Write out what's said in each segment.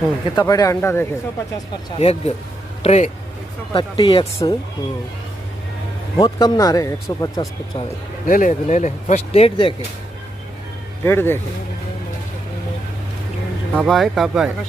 हम्म, कितना बड़े अंडा देखे? Egg tray thirty x hmm. बहुत कम ना रहे एक सौ पचास पचास। ले ले ले ले फ़र्स्ट डेट देखे। डेट देखे। कब आए कब आए?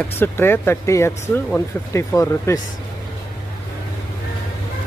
X tray thirty x one fifty four rupees.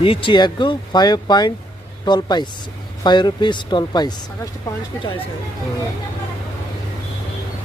Each egg five point twelve paise five rupees twelve paise अगस्त पाँच कुछ आए हम्म।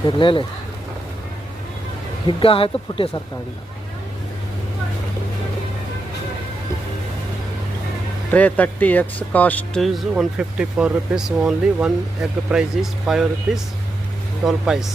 फिर ले ले। हिग्गा है तो फुटे सर का अंडा tray thirty eggs cost is one fifty four rupees only one egg price is five rupees twelve paise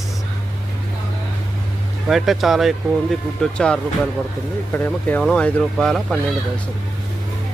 బయట చాలా ఎక్కువ ఉంది గుడ్డు వచ్చి ఆరు రూపాయలు పడుతుంది ఇక్కడేమో కేవలం ఐదు రూపాయల పన్నెండు పైసలు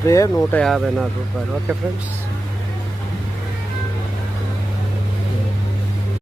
ట్రే నూట యాభై నాలుగు రూపాయలు ఓకే ఫ్రెండ్స్